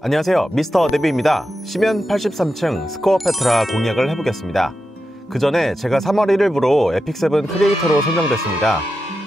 안녕하세요. 미스터 데뷔입니다. 시면 83층 스코어 페트라 공략을 해보겠습니다. 그 전에 제가 3월 1일부로 에픽7 크리에이터로 선정됐습니다.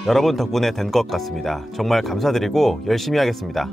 여러분 덕분에 된 것 같습니다. 정말 감사드리고 열심히 하겠습니다.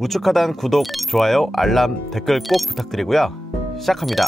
우측 하단 구독, 좋아요, 알람, 댓글 꼭 부탁드리고요. 시작합니다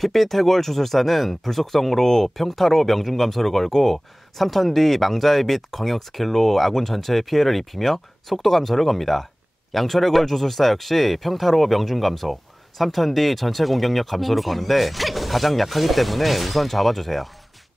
핏빛해골 주술사는 불속성으로 평타로 명중 감소를 걸고 3턴 뒤 망자의 빛 광역 스킬로 아군 전체에 피해를 입히며 속도 감소를 겁니다. 양철의 골 주술사 역시 평타로 명중 감소, 3턴 뒤 전체 공격력 감소를 거는데 가장 약하기 때문에 우선 잡아주세요.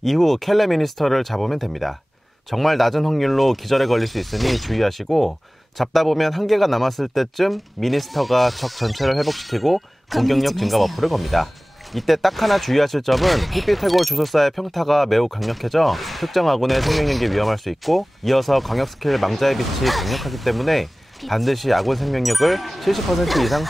이후 켈레 미니스터를 잡으면 됩니다. 정말 낮은 확률로 기절에 걸릴 수 있으니 주의하시고 잡다 보면 한계가 남았을 때쯤 미니스터가 적 전체를 회복시키고 공격력 증가 버프를 겁니다. 이때 딱 하나 주의하실 점은 핏빛해골 주술사의 평타가 매우 강력해져 특정 아군의 생명력이 위험할 수 있고 이어서 광역 스킬 망자의 빛이 강력하기 때문에 반드시 아군 생명력을 70% 이상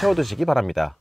채워두시기 바랍니다.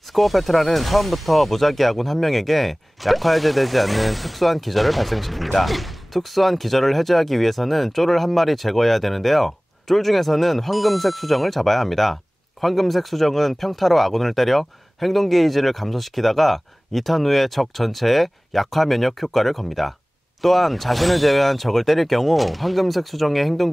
스코어 페트라는 처음부터 무작위 아군 한 명에게 약화 해제되지 않는 특수한 기절을 발생시킵니다. 특수한 기절을 해제하기 위해서는 쫄을 한 마리 제거해야 되는데요. 쫄 중에서는 황금색 수정을 잡아야 합니다. 황금색 수정은 평타로 아군을 때려 행동 게이지를 감소시키다가 2턴 후에 적 전체에 약화 면역 효과를 겁니다. 또한 자신을 제외한 적을 때릴 경우 황금색 수정의 행동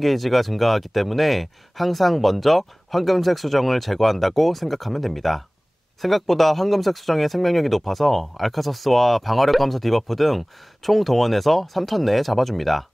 게이지가 증가하기 때문에 항상 먼저 황금색 수정을 제거한다고 생각하면 됩니다. 생각보다 황금색 수정의 생명력이 높아서 알카서스와 방어력 감소 디버프 등 총 동원해서 3턴 내에 잡아줍니다.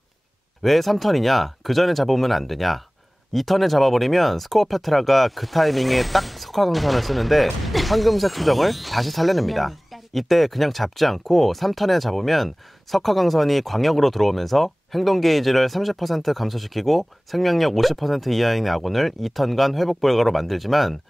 왜 3턴이냐? 그 전에 잡으면 안 되냐? 2턴에 잡아버리면 스코어 페트라가 그 타이밍에 딱 석화강선을 쓰는데 황금색 수정을 다시 살려냅니다. 이때 그냥 잡지 않고 3턴에 잡으면 석화강선이 광역으로 들어오면서 행동 게이지를 30% 감소시키고 생명력 50% 이하인 아군을 2턴간 회복 불가로 만들지만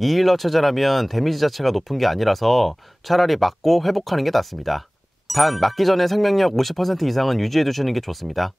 2힐러 체제라면 데미지 자체가 높은 게 아니라서 차라리 맞고 회복하는 게 낫습니다. 단 맞기 전에 생명력 50% 이상은 유지해 두시는 게 좋습니다.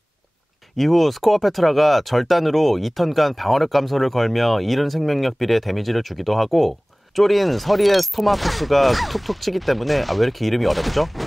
이후 스코어 페트라가 절단으로 2턴간 방어력 감소를 걸며 잃은 생명력 비례 데미지를 주기도 하고 쫄인 서리의 스토마쿠스가 툭툭 치기 때문에 아 왜 이렇게 이름이 어렵죠?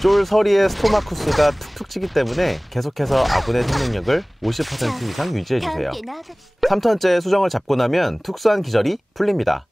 쫄 서리의 스토마쿠스가 툭툭 치기 때문에 계속해서 아군의 생명력을 50% 이상 유지해주세요 3턴째 수정을 잡고 나면 특수한 기절이 풀립니다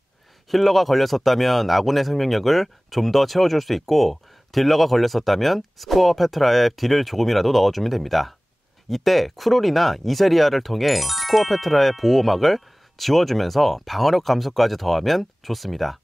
힐러가 걸렸었다면 아군의 생명력을 좀 더 채워줄 수 있고 딜러가 걸렸었다면 스코어 페트라에 딜을 조금이라도 넣어주면 됩니다. 이때 쿠롤이나 이세리아를 통해 스코어 페트라의 보호막을 지워주면서 방어력 감소까지 더하면 좋습니다.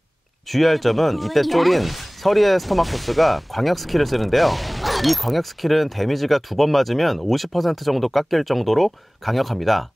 주의할 점은 이때 쫄인 서리의 스토마코스가 광역 스킬을 쓰는데요. 이 광역 스킬은 데미지가 두 번 맞으면 50% 정도 깎일 정도로 강력합니다.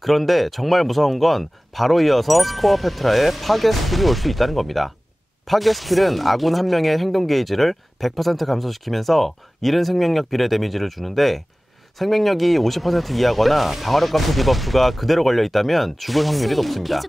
그런데 정말 무서운 건 바로 이어서 스코어 페트라의 파괴 스킬이 올 수 있다는 겁니다. 파괴 스킬은 아군 한 명의 행동 게이지를 100% 감소시키면서 잃은 생명력 비례 데미지를 주는데 생명력이 50% 이하거나 방어력 감소 디버프가 그대로 걸려 있다면 죽을 확률이 높습니다.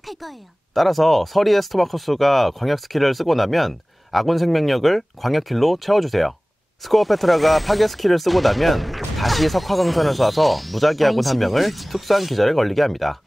따라서 서리의 스토마코스가 광역 스킬을 쓰고 나면 아군 생명력을 광역 킬로 채워주세요. 스코어 페트라가 파괴 스킬을 쓰고 나면 다시 석화 강선을 쏴서 무작위 아군 한 명을 특수한 기절에 걸리게 합니다.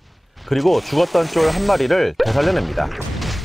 그리고 죽었던 쫄 한 마리를 되살려냅니다.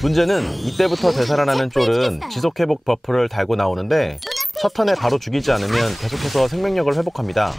문제는 이때부터 되살아나는 쫄은 지속회복 버프를 달고 나오는데 첫 턴에 바로 죽이지 않으면 계속해서 생명력을 회복합니다.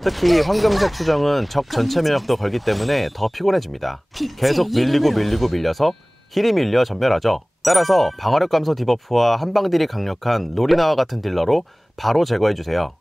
특히 황금색 수정은 적 전체 면역도 걸기 때문에 더 피곤해집니다. 계속 밀리고 밀리고 밀려서 힐이 밀려 전멸하죠. 따라서 방어력 감소 디버프와 한방딜이 강력한 로리나와 같은 딜러로 바로 제거해주세요.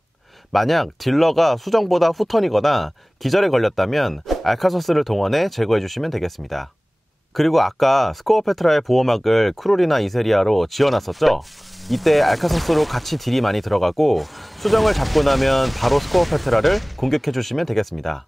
만약 딜러가 수정보다 후턴이거나 기절에 걸렸다면 알카소스를 동원해 제거해주시면 되겠습니다. 그리고 아까 스코어 페트라의 보호막을 크롤이나 이세리아로 지어놨었죠? 이때 알카서스로 같이 딜이 많이 들어가고 수정을 잡고 나면 바로 스코어 페트라를 공격해 주시면 되겠습니다.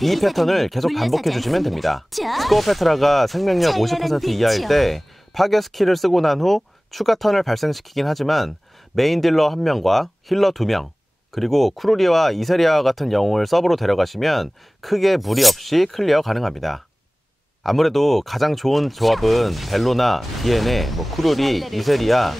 이 패턴을 계속 반복해 주시면 됩니다. 스코어 페트라가 생명력 50% 이하일 때 파괴 스킬을 쓰고 난 후 추가 턴을 발생시키긴 하지만 메인 딜러 1명과 힐러 2명 그리고 크루리와 이세리아 같은 영웅을 서브로 데려가시면 크게 무리 없이 클리어 가능합니다. 아무래도 가장 좋은 조합은 벨로나, 디에네, 뭐 쿠르리, 이세리아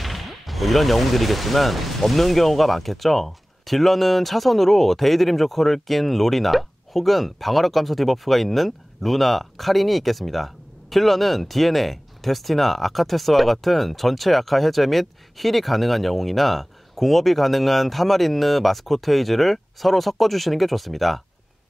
뭐 이런 영웅들이겠지만 없는 경우가 많겠죠. 딜러는 차선으로 데이드림 조커를 낀 로리나 혹은 방어력 감소 디버프가 있는 루나, 카린이 있겠습니다. 힐러는 DNA, 데스티나, 아카테스와 같은 전체 약화 해제 및 힐이 가능한 영웅이나 공업이 가능한 타마린느 마스코테이즈를 서로 섞어주시는 게 좋습니다.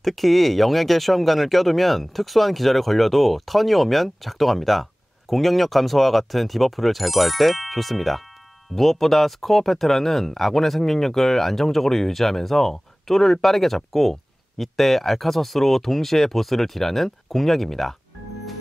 특히 영역의 시험관을 껴두면 특수한 기절에 걸려도 턴이 오면 작동합니다. 공격력 감소와 같은 디버프를 제거할 때 좋습니다. 무엇보다 스코어 페트라는 아군의 생명력을 안정적으로 유지하면서 쪼를 빠르게 잡고 이때 알카서스로 동시에 보스를 딜하는 공략입니다.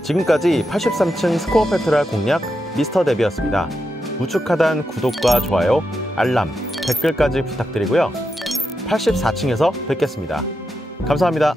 지금까지 83층 스코어 페트라 공략 미스터 데비였습니다. 우측 하단 구독과 좋아요, 알람, 댓글까지 부탁드리고요. 84층에서 뵙겠습니다. 감사합니다.